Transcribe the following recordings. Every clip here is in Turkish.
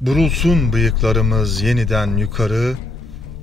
Burulsun bıyıklarımız yeniden yukarı,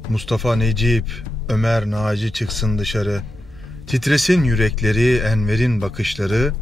Mustafa Necip, Ömer Naci çıksın dışarı. Titresin yürekleri, Enver'in bakışları,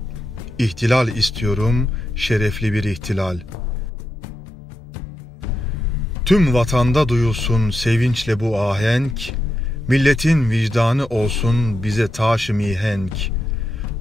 İhtilal istiyorum, şerefli bir ihtilal. Tüm vatanda duyulsun sevinçle bu ahenk, Milletin vicdanı olsun bize taş-ı mihenk.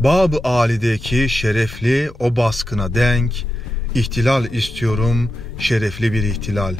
Bab-ı alideki şerefli o baskına denk, İhtilal istiyorum, şerefli bir ihtilal.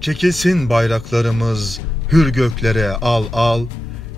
Çekilsin bayraklarımız hür göklere al al,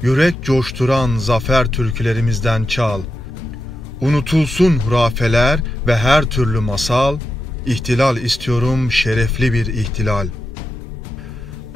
Yürek coşturan zafer türkülerimizden çal. Unutulsun hurafeler ve her türlü masal, İhtilal istiyorum şerefli bir ihtilal.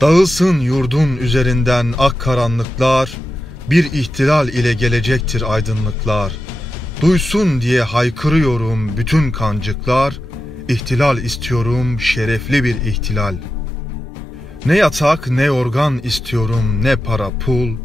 Dağılsın yurdun üzerinden ak karanlıklar, Bir ihtilal ile gelecektir aydınlıklar. Duysun diye haykırıyorum bütün kancıklar, İhtilal istiyorum şerefli bir ihtilal. Ne yatak ne organ istiyorum ne para pul,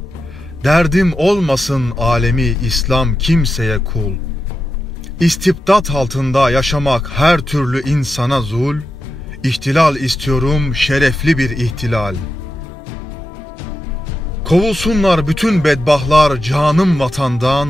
Derdim olmasın alemi İslam kimseye kul. İstibdat altında yaşamak her türlü insana zul, İhtilal istiyorum şerefli bir ihtilal. Kovulsunlar bütün bedbahlar canım vatandan,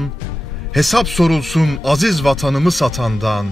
Hesap sorulsun aziz vatanımı satandan,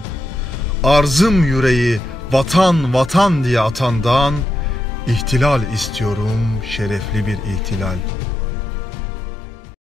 Arzım yüreği vatan vatan diye atandan, İhtilal istiyorum şerefli bir ihtilal.''